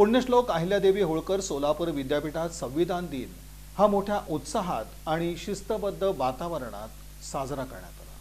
पुण्यश्लोक अहिल्यादेवी होळकर सोलापूर विद्यापीठात संविधान दिन. हा मोठ्या उत्साहात आणि शिस्तबद्ध वातावरणात साजरा करण्यात आला.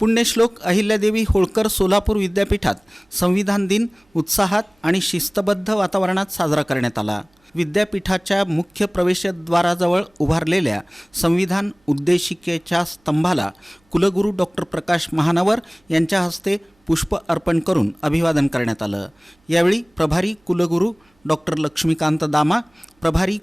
पुण्यश्लोक अहिल्यादेवी होळकर सोलापूर विद्यापीठात संविधान दिन उत्साहात आणि शिस्तबद्ध वातावरणात साजरा करण्यात आला. विद्यापीठाच्या मुख्य प्रवेशद्वाराजवळ उभारलेल्या संविधान उद्देशिकेच्या स्तंभाला कुलगुरू डॉक्टर प्रकाश महानवर यांच्या हस्ते पुष्प अर्पण करून अभिवादन करण्यात आलं. यावेळी प्रभारी कुलगुरू डॉक्टर लक्ष्मीकांत दामा प्रभारी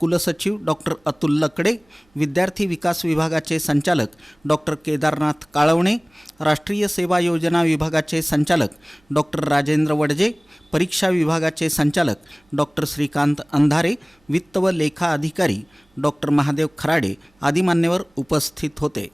कुलसचिव डॉक्टर अतुल लकडे विद्यार्थी विकास विभागाचे संचालक डॉक्टर केदारनाथ काळवणे राष्ट्रीय सेवा योजना विभागाचे संचालक डॉक्टर राजेंद्र वडजे परीक्षा विभागाचे संचालक डॉक्टर श्रीकांत अंधारे वित्त व लेखा अधिकारी डॉक्टर महादेव खराडे आदी मान्यवर उपस्थित होते.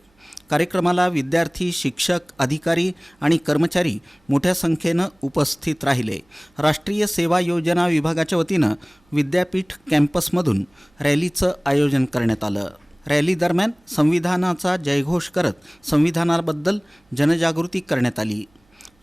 कार्यक्रमाला विद्यार्थी शिक्षक अधिकारी आणि कर्मचारी मोठ्या संख्येनं उपस्थित राहिले. राष्ट्रीय सेवा योजना विभागाच्या वतीनं विद्यापीठ कॅम्पसमधून रॅलीचं आयोजन करण्यात आलं. रॅली दरम्यान संविधानाचा जयघोष करत संविधानाबद्दल जनजागृती करण्यात आली.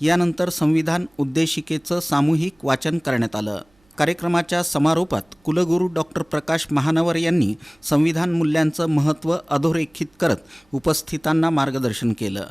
यानंतर संविधान उद्देशिकेचं सामूहिक वाचन करण्यात आलं. कार्यक्रमाच्या समारोपात कुलगुरू डॉक्टर प्रकाश महानवर यांनी संविधान मूल्यांचं महत्त्व अधोरेखित करत उपस्थितांना मार्गदर्शन केलं.